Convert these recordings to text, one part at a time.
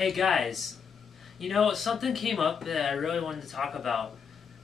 Hey guys, you know, something came up that I really wanted to talk about.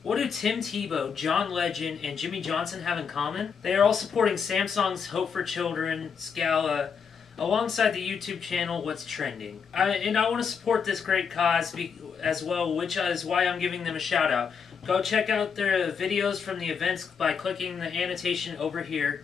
What do Tim Tebow, John Legend, and Jimmy Johnson have in common? They are all supporting Samsung's Hope for Children, Gala, alongside the YouTube channel What's Trending. I, and I want to support this great cause as well, which is why I'm giving them a shout out. Go check out their videos from the events by clicking the annotation over here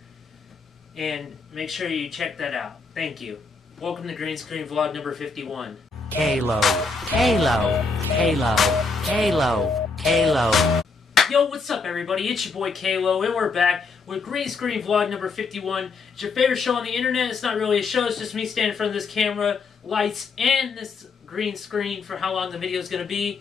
and make sure you check that out. Thank you. Welcome to Green Screen Vlog number 51. K-LO, K-LO, K-LO, K-LO, K-LO. Yo, what's up, everybody? It's your boy K-LO, and we're back with Green Screen Vlog number 51. It's your favorite show on the internet. It's not really a show, it's just me standing in front of this camera, lights, and this green screen for how long the video is going to be.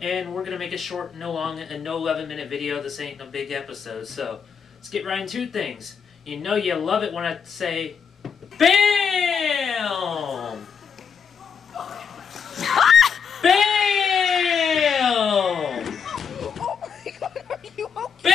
And we're going to make a short, no long, and no 11 minute video. This ain't no big episode. So let's get right into things. You know you love it when I say, BAM! BAM! BAM!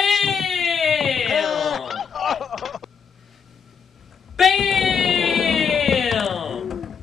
BAM!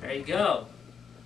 There you go.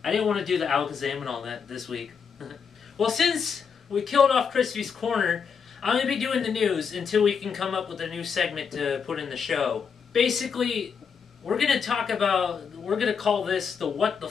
I didn't want to do the Alakazam and all that this week. well, since we killed off Krispy's Corner, I'm going to be doing the news until we can come up with a new segment to put in the show. Basically, we're going to talk about, we're going to call this the What the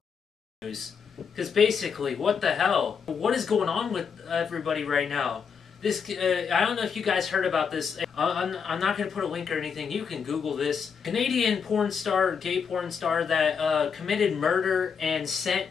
News. Because basically, what the hell? What is going on with everybody right now? This, uh, I don't know if you guys heard about this. I'm, I'm not going to put a link or anything. You can Google this. Canadian porn star, gay porn star that uh, committed murder and sent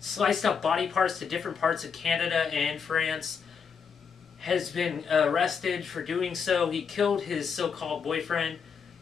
sliced up body parts to different parts of Canada and France has been arrested for doing so. He killed his so-called boyfriend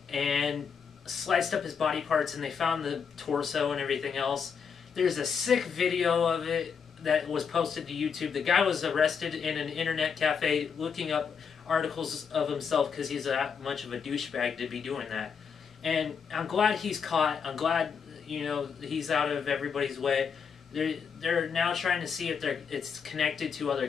and sliced up his body parts, and they found the torso and everything else. There's a sick video of it that was posted to YouTube. The guy was arrested in an internet cafe looking up articles of himself because he's that much of a douchebag to be doing that. And I'm glad he's caught. I'm glad you know he's out of everybody's way. They're they're now trying to see if they're it's connected to other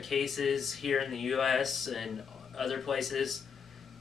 cases here in the U.S. and other places.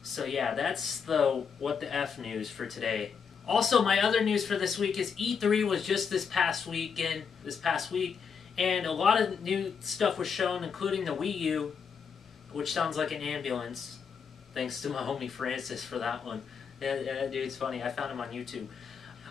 So yeah, that's the what the f news for today. Also, my other news for this week is E3 was just this past weekend, this past week, and a lot of new stuff was shown, including the Wii U, which sounds like an ambulance. Thanks to my homie Francis for that one. Yeah, yeah, dude's funny. I found him on YouTube.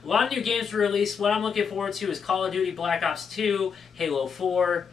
A lot of new games were released. What I'm looking forward to is Call of Duty Black Ops 2, Halo 4.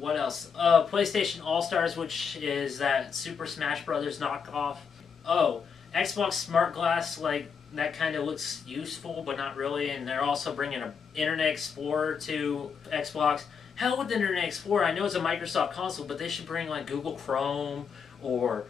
What else? Uh, PlayStation All Stars, which is that Super Smash Brothers knockoff. Oh, Xbox Smart Glass, like that kind of looks useful, but not really. And they're also bringing an Internet Explorer to Xbox. Hell with Internet Explorer. I know it's a Microsoft console, but they should bring like Google Chrome or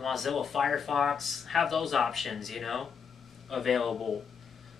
Mozilla Firefox. Have those options, you know, available.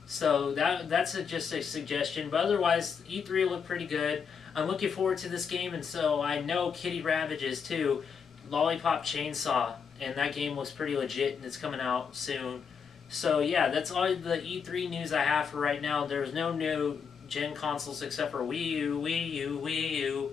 So that that's a, just a suggestion. But otherwise, E3 looked pretty good. I'm looking forward to this game, and so I know Kitty Ravages too. Lollipop Chainsaw, and that game looks pretty legit, and it's coming out soon. So yeah, that's all the E3 news I have for right now. There's no new gen consoles except for Wii U, Wii U, Wii U.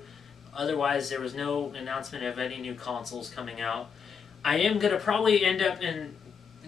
Otherwise, there was no announcement of any new consoles coming out. I am gonna probably end up in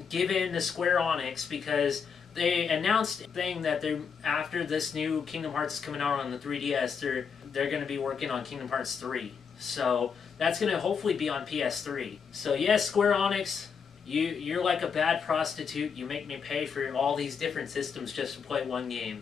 give in to Square Enix because they announced thing that they're after this new Kingdom Hearts is coming out on the 3DS. They're they're gonna be working on Kingdom Hearts 3. So that's gonna hopefully be on PS3. So yes, Square Enix, you you're like a bad prostitute. You make me pay for all these different systems just to play one game.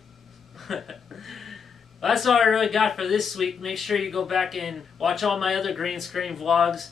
That's all I really got for this week. Make sure you go back and watch all my other green screen vlogs.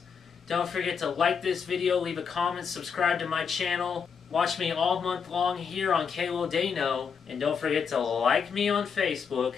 Don't forget to like this video, leave a comment, subscribe to my channel. Watch me all month long here on K-LO Dey Know. And don't forget to like me on Facebook.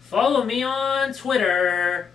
Follow me on Twitter.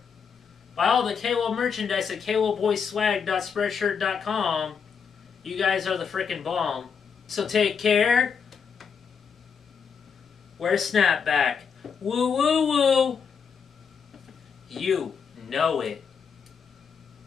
Buy all the Kalo merchandise at kloboyswag.spreadshirt.com. You guys are the freaking bomb. So take care. Wear snapback. Woo woo woo. You know it.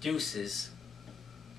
Deuces.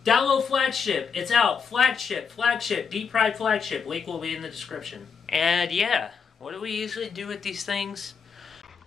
Download Flagship. It's out. Flagship. Flagship. D-Pryde Flagship. Link will be in the description. And yeah, what do we usually do with these things?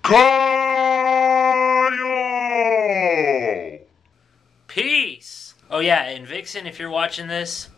Kyle! Peace. Oh yeah, and Vixen, if you're watching this,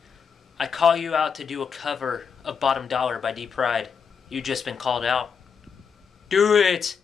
I call you out to do a cover of Bottom Dollar by D-Pryde. You've just been called out. Do it!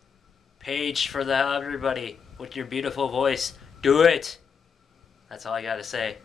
Paige for the everybody with your beautiful voice. Do it! That's all I gotta say.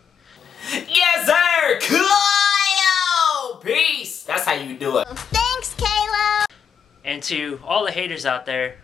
Yes, sir! Cool! Peace! That's how you do it. Thanks, K-LO. And to all the haters out there,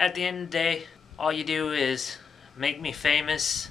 at the end of the day, all you do is make me famous,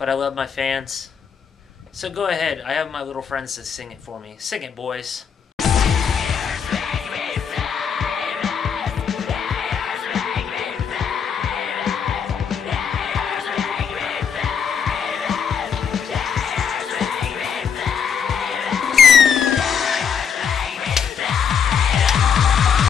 but I love my fans. So go ahead, I have my little friends to sing it for me. Sing it, boys.